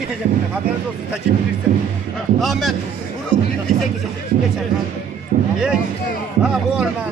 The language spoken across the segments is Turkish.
gideceğim. Haberiniz olsun. Takip bilirse. Ahmet. Bunu bilirse gidecek. Geçer. Geç. Ha bu orman.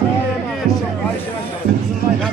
Hop. Abi yap.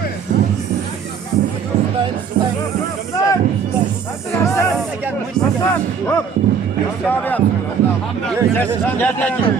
Gel gel gel.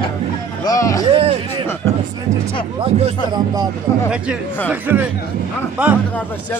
La. La göster Hamdi abi. Peki sık şunu. Bak kardeş gel.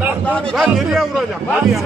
Hamdi abi. Lan nereye? Nereye? Çok.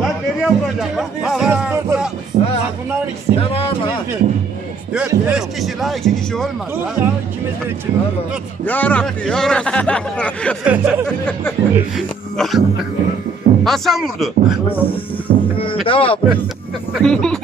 Lan nereye? Ha ha dur dur. Ha bunların ikisi. Ha. Dört, beş kişi la iki kişi olmaz. Dur ya Ya Rabbi, ya Rabbi. Hasan vurdu. Devam.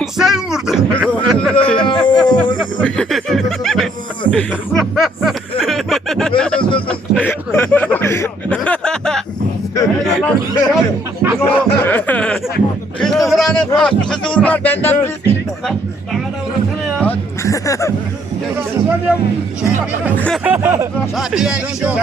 Sen vurdun. Kızı vuranın mahsus kızı vurmaz benden büyük. Bana da vursana ya. Lan birer kişi oldu.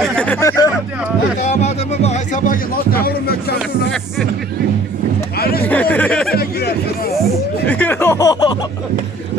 Damadımı bak hesaba gel. Lan sen dur lan.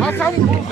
Hasan vurdu.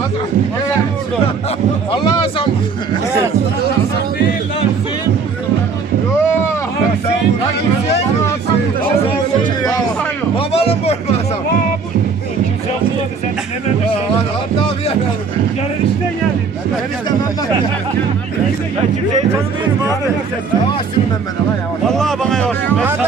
Hasan vurdu. Allah Hasan vurdu. Hasan değil lan Babanın boynu Hasan. Kimse yapmadı sen dinlemedin. Hamdi abi ya. Yarın işten geldin. Enişten Mehmet.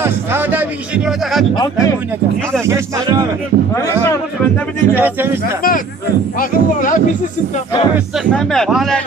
Ben sağda bir kişi gördük hadi. Oynayacağız. Hadi geç abi. Ben de bileyim ya. Geç enişte. Akıl var sen. Mehmet. Hala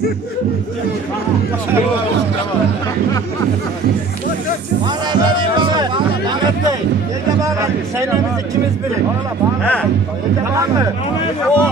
Biz ikimiz biri. He. Tamam mı? O.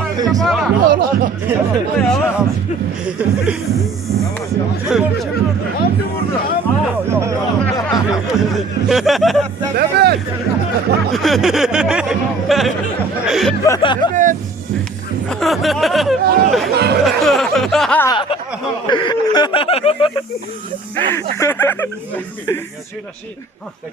Mehmet. Mehmet.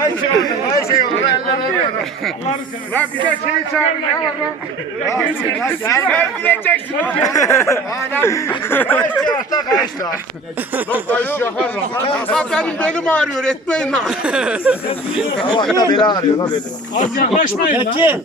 Ay şey oldu. Ay şey oldu. Lan bir de şeyi çağırın. Ne var lan? Sen bileceksin. Tarafta kaçtı. Lan kayış yakar lan. Lan benim belim ağrıyor. Etmeyin lan. Beni arıyor lan beni. Yaklaşmayın lan. Peki.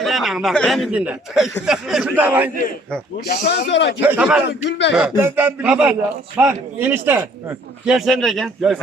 Bilemem bak beni dinle. Bundan sonra kimse gülmeyin. Baba bak enişte. Gel sen de gel. Gel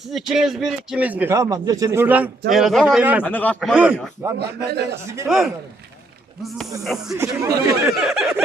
Siz ikiniz bir ikimiz bir. Tamam geç enişte. Dur lan. Azından benim. Hani kalkmayın ya. Lan Mehmet'e sizi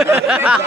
bilmiyorum.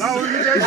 Lan oynayacağız.